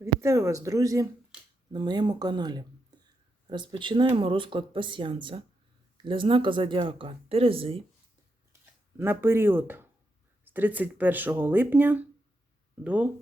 Вітаю вас, друзі, на моєму каналі. Розпочинаємо розклад пасіянса для знака Зодіака Терези на період з 31 липня до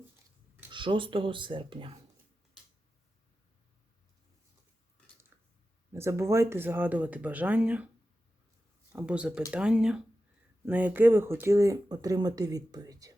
6 серпня. Не забувайте загадувати бажання або запитання, на яке ви хотіли отримати відповідь.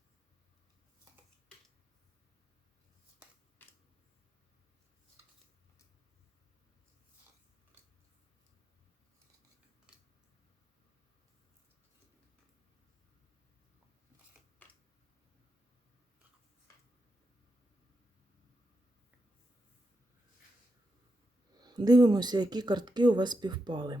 Дивимося, які картки у вас співпали.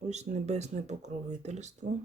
Ось небесне покровительство.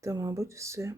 Та, мабуть, все.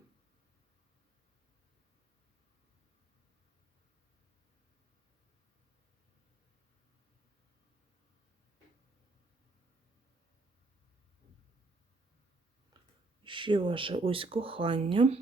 Ще ваше ось кохання.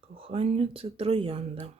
Кохання це троянда.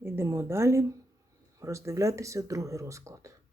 Ідемо далі роздивлятися другий розклад.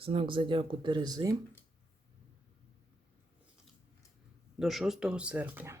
Знак зодіаку Терези до 6 серпня.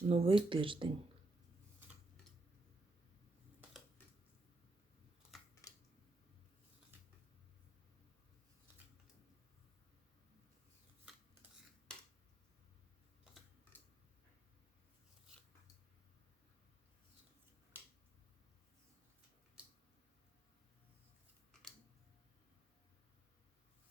Новий тиждень.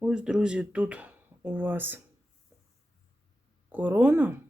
Ось, друзі, тут у вас корона.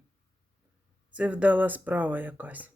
Це вдала справа якась.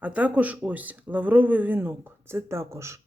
А також ось лавровий вінок. Це також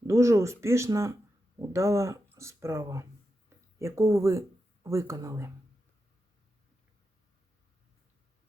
дуже успішна, удала справа, яку ви виконали.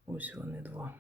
Ось вони два.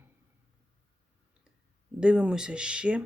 Дивимося ще.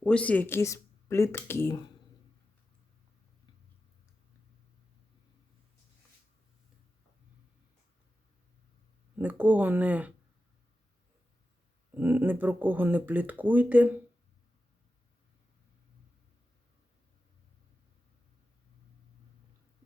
Ось якісь плітки. Нікого не, ні про кого не пліткуйте.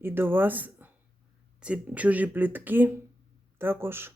І до вас ці чужі плітки також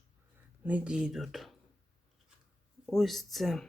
не дійдуть. Ось це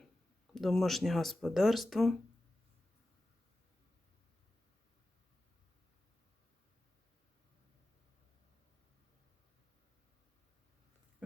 домашнє господарство.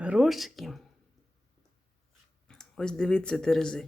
Грошики. Ось дивіться, Терези.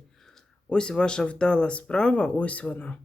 Ось ваша вдала справа, ось вона.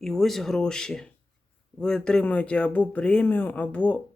І ось гроші. Ви отримуєте або премію, або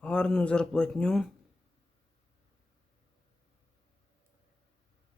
гарну зарплатню.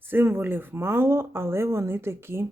Символів мало, але вони такі.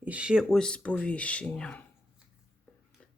І ще ось сповіщення.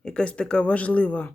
Якась така важлива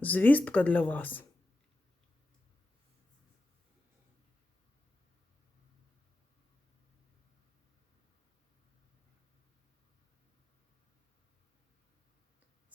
звістка для вас.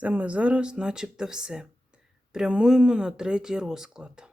Саме зараз, начебто, все. Прямуємо на третій розклад.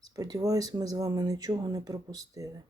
Сподіваюсь, ми з вами нічого не пропустили.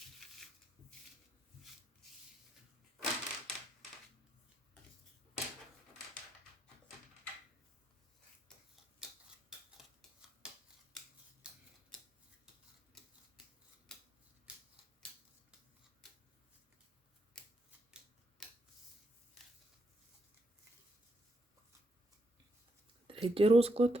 Третій розклад.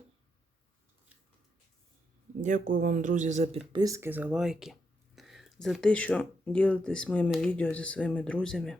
Дякую вам, друзі, за підписки, за лайки, за те, що ділитесь моїми відео зі своїми друзями.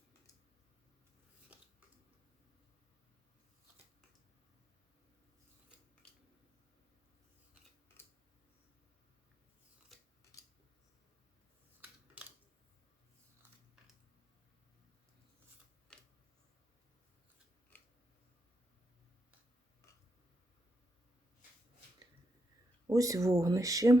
Ось вогнище.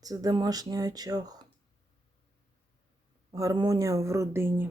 Це домашній очаг. Гармонія в родині.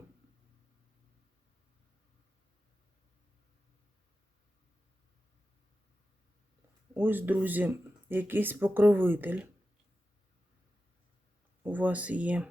Ось, друзі, якийсь покровитель у вас є.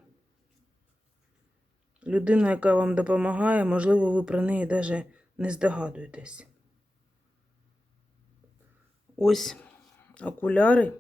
Людина, яка вам допомагає, можливо, ви про неї навіть не здогадуєтесь. Ось окуляри.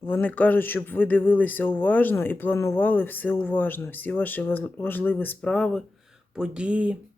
Вони кажуть, щоб ви дивилися уважно і планували все уважно, всі ваші важливі справи, події.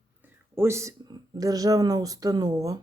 Ось державна установа.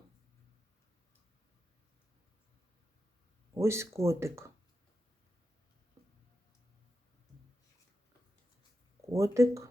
Ось котик. Котик.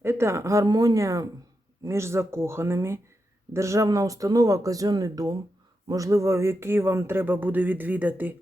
Это гармонія між закоханими, державна установа, казенний дом, можливо, в який вам треба буде відвідати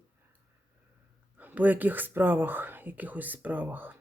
по яких справах, якихось справах.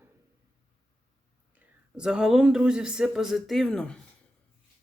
Загалом, друзі, все позитивно.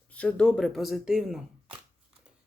Все добре, позитивно.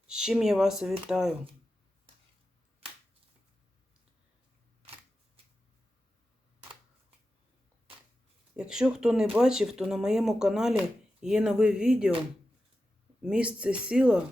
З чим я вас вітаю. Якщо хто не бачив, то на моєму каналі є нове відео Місце сила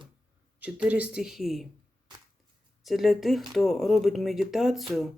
чотири стихії. Це для тих, хто робить медитацію.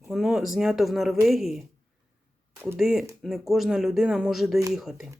Воно знято в Норвегії, куди не кожна людина може доїхати.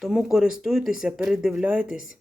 Тому користуйтеся, передивляйтесь.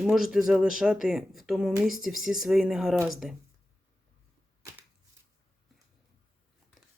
І можете залишати в тому місці всі свої негаразди.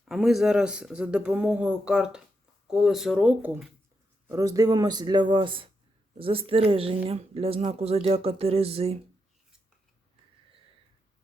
А ми зараз за допомогою карт колесо року роздивимося для вас застереження для знаку Зодіака Терези,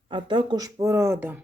а також порада.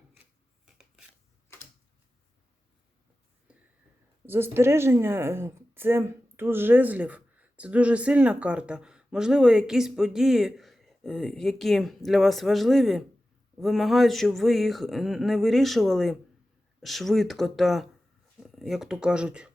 Застереження е, це туз жезлів, це дуже сильна карта. Можливо, якісь події, е, які для вас важливі, вимагають, щоб ви їх не вирішували швидко та, як то кажуть,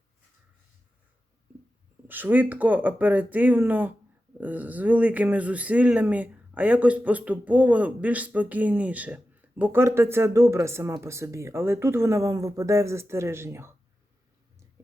швидко, оперативно, з великими зусиллями, а якось поступово, більш спокійніше. Бо карта ця добра сама по собі, але тут вона вам випадає в застереженнях.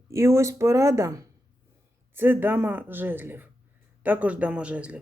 І ось порада це дама жезлів. Також дама жезлів.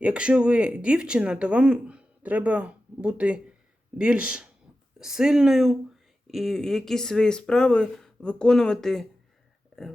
Якщо ви дівчина, то вам треба бути більш сильною і якісь свої справи виконувати, е,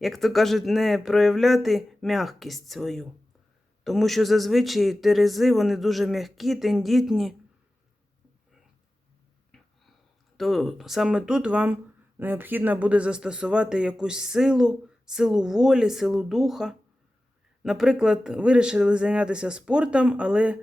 як то кажуть, не проявляти м'якість свою. Тому що зазвичай терези вони дуже м'які, тендітні. То саме тут вам необхідно буде застосувати якусь силу, силу волі, силу духа. Наприклад, вирішили зайнятися спортом, але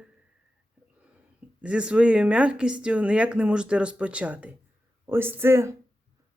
зі своєю м'якістю ніяк не можете розпочати. Ось це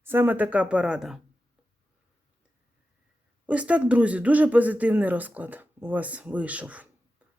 саме така порада. Ось так, друзі, дуже позитивний розклад у вас вийшов.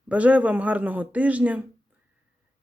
Бажаю вам гарного тижня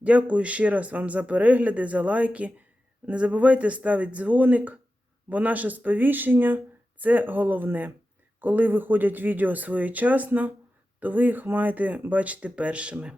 Дякую ще раз вам за перегляди, за лайки. Не забувайте ставити дзвоник, бо наше сповіщення це головне. Коли виходять відео своєчасно, то ви їх маєте бачити першими.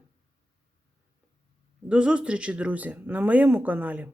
До зустрічі, друзі, на моєму каналі.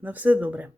На все добре.